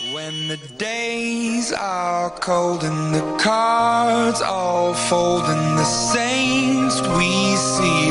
When the days are cold and the cards all fold and the saints we see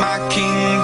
my kingdom